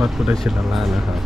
วัดพุทธชินราชนะครับ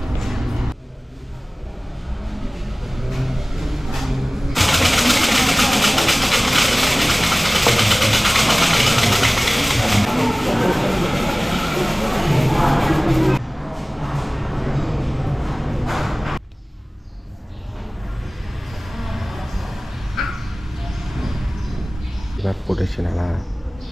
วัดพุทธชินราช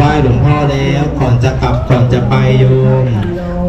ไหว้หลวงพ่อแล้วก่อนจะกลับก่อนจะไปโยม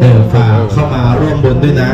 เออฝากเข้ามาร่วมบุญด้วยนะ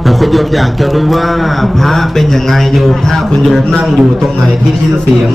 แต่คุณโยมอยากจะรู้ว่าพระเป็นยังไงโยม ถ้าคุณโยมนั่งอยู่ตรงไหนที่ได้ยินเสียง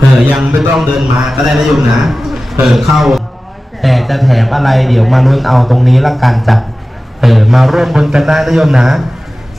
เออยังไม่ต้องเดินมาก็ได้นะโยมนะเออเข้า แต่จะแถมอะไรเดี๋ยวมาลุ้นเอาตรงนี้ละกันจ้ะเออมาร่วมบุญกันได้นะโยมนะ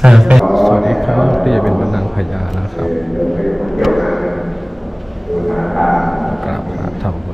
เออเป็นสวัสดีครับที่จะเป็นวันนางพญานะครับ กราบพระทำ